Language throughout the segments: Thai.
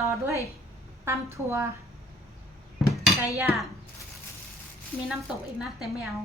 ต่อด้วยตำทัวไก่ย่างมีน้ำตกอีกนะ แต่ไม่เอา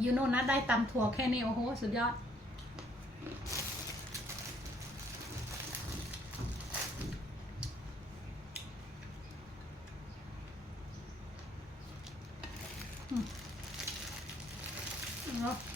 อยู่โน่นนะได้ตำถั่วแค่นี้ โอ้โห สุดยอด อืมเอาไ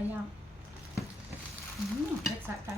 ก่ย่างเผ็ดสะใจ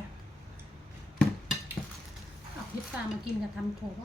เอาพิซซ่ามากินกับทำโถั่ว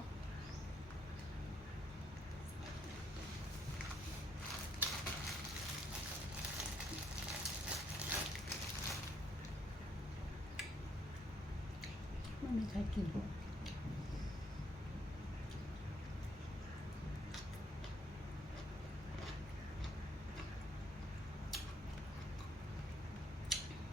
ไม่มีใครกิน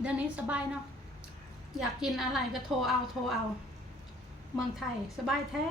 เดี๋ยวนี้สบายเนาะอยากกินอะไรก็โทรเอาโทรเอา เมืองไทยสบายแท้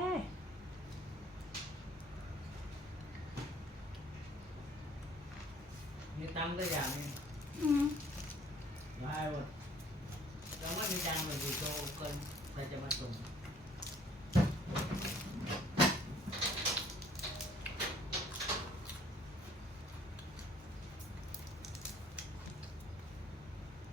มีตังค์ตัวอย่างนี้อืมมาหมดเราไม่มีตังค์เลยอยู่โตเกินใครจะมาส่ง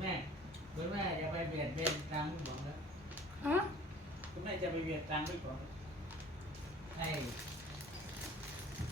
แม่คุณแม่อย่าไปเบียดเบียนตังค์บอกแล้วฮะคุณแม่จะไปเบียดตังค์ไม่บอกให้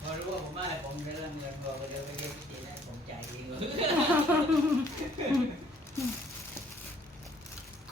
พอรู้ว่าผมมาอะไรผมจะเริ่มเงินบอกไปเดี๋ยวไปเรียนพิธีนะผมจ่ายเองเลย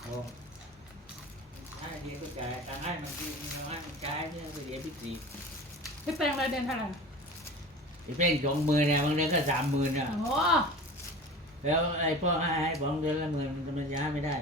โอ้ให้เดียวก็จ่ายตังค์ให้มันกินเราให้มันจ่ายเนี่ยไปเรียนพิธีพี่แปลงรายเดือนเท่าไหร่ไอ้เป้งสองหมื่นเนี่ยบางเดือนก็สามหมื่นอะโอ้ แล้วไอ้พ่อให้ให้ผมเดือนละหมื่นมันจะมันย้ายไม่ได้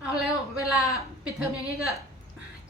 เอาแล้วเวลาปิดเทอมอย่างนี้ก็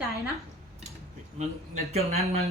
จ่ายนะ มันในช่วงนั้นมัน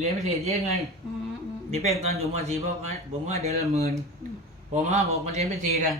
เรียนพิเศษเยอะไงอืมอืมดิเป้งตอนอยู่ม .4 บอกว่าผมว่าเดือนละหมื่นอืมผมว่าบอกมันเรียนพิเศษนะ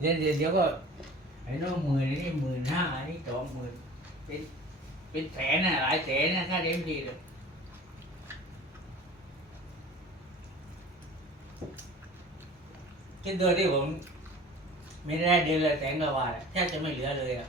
เรียนเดี๋ยวก็ไอ้โน้องหมื่นไอ้นี่หมื่นห้าอันนี้สองหมื่นเป็นเป็นแสนน่ะหลายแสนนะค่าเรียนพิเศษอะ คิดดูที่ผมไม่ได้เดือนละแสนกว่าบาทอะแทบจะไม่เหลือเลยอะ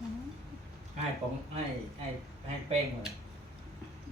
อืมให้ผมให้ให้ให้เป้งหมด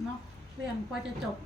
เนาะเรียนกว่าจะจบ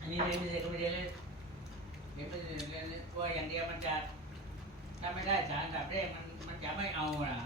อันนี้เรียนพิเศษก็ไม่ได้เลยเรียนพิเศษเรียนว่าอย่างเดียวมันจะ ถ้าไม่ได้สารอันดับแรกมันมันจะไม่เอานะ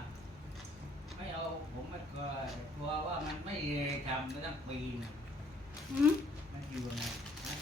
ไม่เอาผมมันก็กลัวว่ามันไม่ได้ทำมาตั้งปีนะอืมมันอยู่นะนะ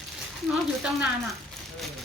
เนาะอยู่ตั้งนานอะ เออ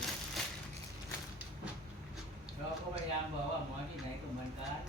เราก็พยายามบอกว่าหมอที่ไหนก็เหมือนกัน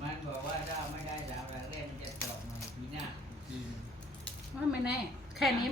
มันบอกว่าถ้าไม่ได้สารอันดับแรกมันจะสอบมาปีหน้าอีกทีหนึ่งว่าไม่แน่ แค่นี้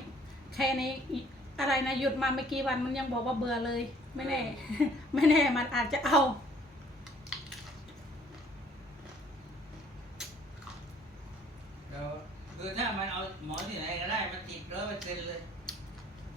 แค่นี้อีอะไรนะ หยุดมาไม่กี่วันมันยังบอกว่าเบื่อเลย ไม่แน่ ไม่แน่มันอาจจะเอา เราคือถ้ามันเอาหมอที่ไหนก็ได้มันติดร้อยเปอร์เซ็นต์เลย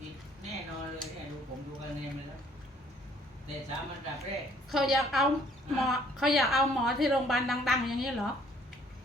ติดแน่นอนเลยเนี่ยดูผมดูคะแนนมาแล้วแต่สามอันดับแรกเขาอยากเอาหมอเขาอยากเอาหมอที่โรงพยาบาลดัง ๆ อย่างนี้เหรอ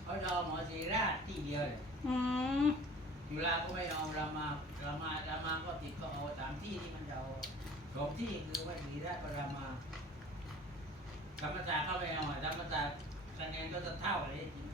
เขาจะเอาหมอศิริราชที่เดียวเลยอืมจุฬาก็ไม่เอารามารามารามาก็ติดก็เอาสามที่ที่มันจะเอา สองที่คือว่าศิริราชกับรามาธรรมศาสตร์ก็ไม่เอาอะธรรมศาสตร์คะแนนก็จะเท่าเลยจริง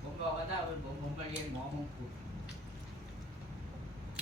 ผมบอกว่าถ้าเป็นผมผมไปเรียนหมอมงกุฎ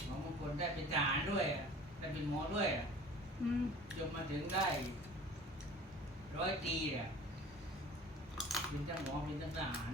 หมอมงกุฎได้เป็นทหารด้วยอะได้เป็นหมอด้วยอะอืมจนมาถึงได้ร้อยตีเนี่ยเป็นทั้งหมอเป็นทั้งทหาร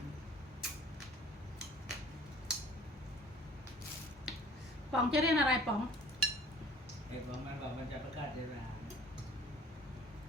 ป๋องจะเรียนอะไรป๋อง ไอ้ป๋องมันบอกมันจะประกาศเรียน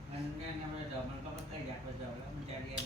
มันแน่นอนไปสอบมันก็ไม่เคยอยากไปสอบแล้วมันจะเรียน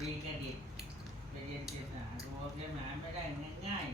ดีกระดิกไปเรียนเจษาดูเจษาไม่ได้ง่าย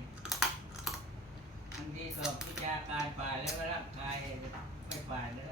ๆบางทีสอบวิชาการป่าแล้วร่างกายไม่ป่าได้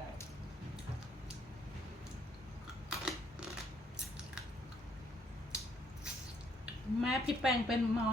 แม่พี่แปงเป็นหมอ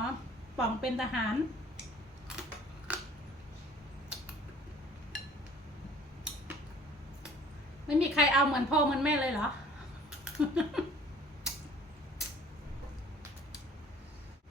ป๋องเป็นทหาร ไม่มีใครเอาเหมือนพ่อเหมือนแม่เลยเหรอ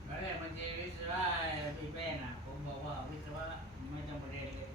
แล้วแรกมันจะวิศวะพี่แป้งอะผมบอกว่าวิศวะไม่ต้องมาเรียนเลย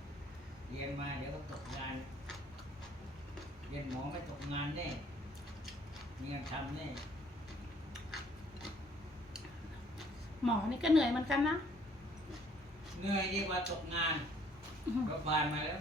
เรียนมาเดี๋ยวก็ตกงาน เรียนหมอไม่ตกงานแน่มีงานทำแน่หมอนี่ก็เหนื่อยเหมือนกันนะ เหนื่อยดีกว่าตกงานก็ผ่านมาแล้ว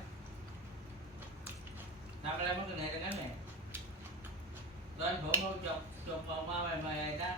ทำอะไรมันก็เหนื่อยทั้งนั้นแหละตอนผมเอาจบจบออกมาใหม่ๆนะ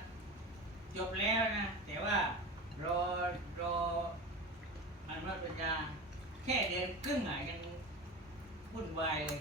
จบแล้วนะ แต่ว่ารอรออันว่าปัญญาแค่เดือนครึ่งอะยังวุ่นวายเลย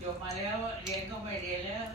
จบมาแล้วเรียนก็ไม่เรียนแล้ว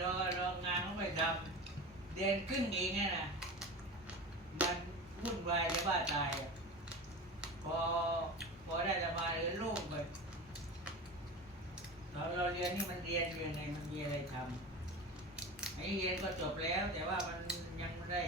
รอรองานก็ไม่ทำเดือนครึ่งเองเนี่ยนะมันวุ่นวายจะบ้าตายพอพอได้จะมาเรียนลูกไป ตอนเราเรียนนี่มันเรียนเรียนไงมันมีอะไรทำไอ้เรียนก็จบแล้ว แต่ว่ามันยังไม่ได้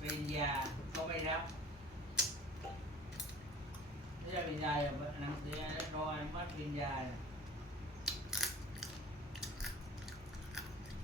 ปริญญาก็ไม่รับไม่ใช่ปริญญาอย่างหนังสือแล้วรออนุมัติปริญญา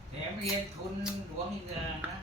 แถมเรียนทุนหลวงอีกนะนะ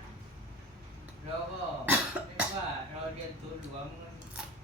เราก็เรียกว่าเราเรียนทุนหลวง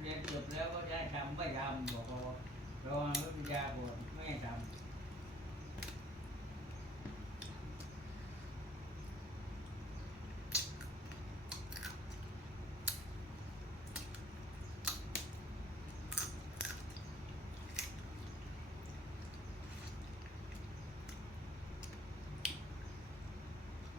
เรียนจบแล้วก็ได้ทำไม่ทำบอกว่ารอนุมัติปริญญาก่อนไม่ทำ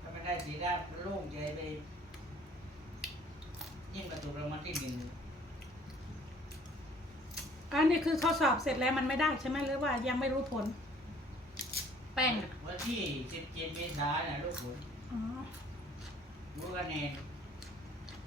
ถ้าไม่ได้สีด้าน โล่งใจไปยิ่งกระตุกรางวัลที่หนึ่งอันนี้คือข้อสอบเสร็จแล้วมันไม่ได้ใช่ไหมหรือว่ายังไม่รู้ผล แป้งอะวันที่สิบเจ็ดเมษายนนะลูกผลอ๋อรู้คะแนน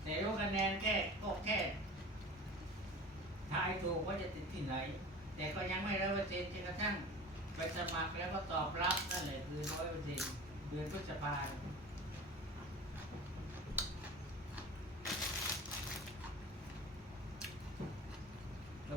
แต่รู้คะแนนแค่ก็แค่ทายถูกว่าจะติดที่ไหน แต่ก็ยังไม่ร้อยเปอร์เซ็นต์จนกระทั่งไปสมัครแล้วก็ตอบรับนั่นแหละคือร้อยเปอร์เซ็นต์เดือนพฤษภาคม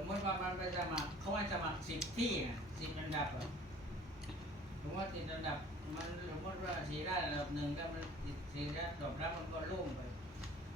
มมติว่ามันไปสมัครเขาให้สมัครสิบที่นะสิบอันดับเหรอสมมติว่าติดอันดับ มันสมมติว่าสีได้อันดับหนึ่งก็มันติดสีได้ตอบรับมันก็โล่งไป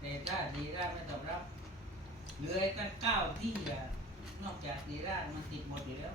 แต่ถ้าสีได้ไม่ตอบรับเหลือตั้งเก้าที่อะนอกจากสีได้มันติดหมดอยู่แล้ว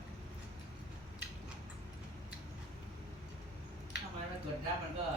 ถ้ามันไม่กดรับมันก็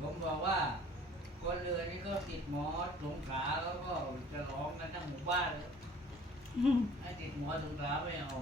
ผมบอกว่า คนเรือนี่ก็ติดหมอสงขลาแล้วก็จะร้องกันทั้งหมู่บ้านเลยให้ติดหมอสงขลาไม่เอา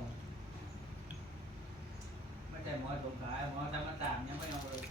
ไม่ใช่หมอสงขลาหมอธรรมศาสตร์ยังไม่เอาเลย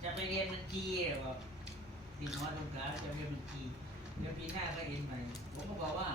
จะ ไปเรียนบัญชีเหรอบอกติดหมอสงขลาจะเรียนบัญชีเดี๋ยวปีหน้าก็เอ็นใหม่ ผมก็บอกว่า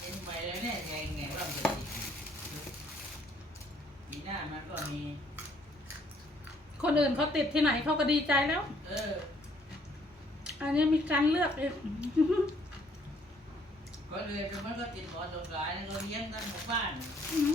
เอ็นใหม่แล้วเนี่ยไงไงว่ามันจะติดปีหน้ามันก็มี คนอื่นเขาติดที่ไหนเขาก็ดีใจแล้ว เออ อันนี้มีการเลือกเอง ก็เลยมันก็ติดหมอสงขลาแล้วก็เลี้ยงกันหมู่บ้านอืม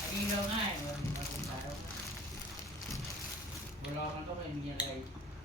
อันนี้เราง่ายกว่าหมอสงขลาเรา เรามันก็ไม่มีอะไร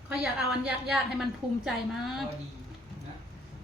เขาอยากเอาอันยากๆให้มันภูมิใจมากพอดีนะ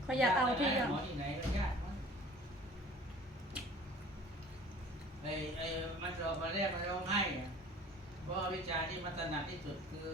เขาอยากเอาที่อยากหมอที่ไหนก็ยากมั้งไอ้ไอ้มันสอบมาแรกมันร้องไห้อะเพราะว่าวิชาที่มันถนัดที่สุดคือ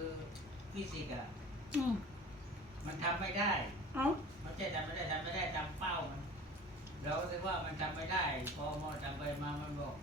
ฟิสิกส์อะอืมมันทำไม่ได้ เอามันใช่ทำไม่ได้ทำไม่ได้ตามเป้ามัน เราคิดว่ามันทำไม่ได้ พอมอทำไปมามันบอก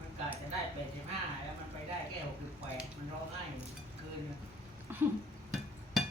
มันกะจะได้แปดสิบห้าแล้วมันไปได้แค่หกสิบแปดมันร้องไห้คื นนึง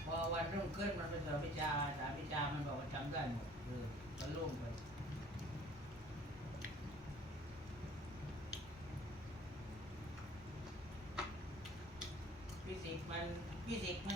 พอวันรุ่งขึ้นมันเป็นสอบวิชาสามวิชามันบอกว่าจำได้หมดเออมันโล่งไปฟิสิกส์มัน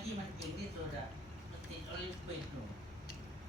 ที่มันเก่งที่สุดอะมันติดโอลิมปิกอยู่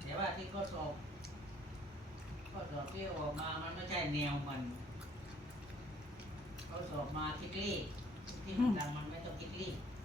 แต่ว่าที่ข้อสอบข้อสอบที่ออกมามันไม่ใช่แนวมันข้อสอบมาคิดเลขที่มันดังมันไม่ต้องคิดลขอ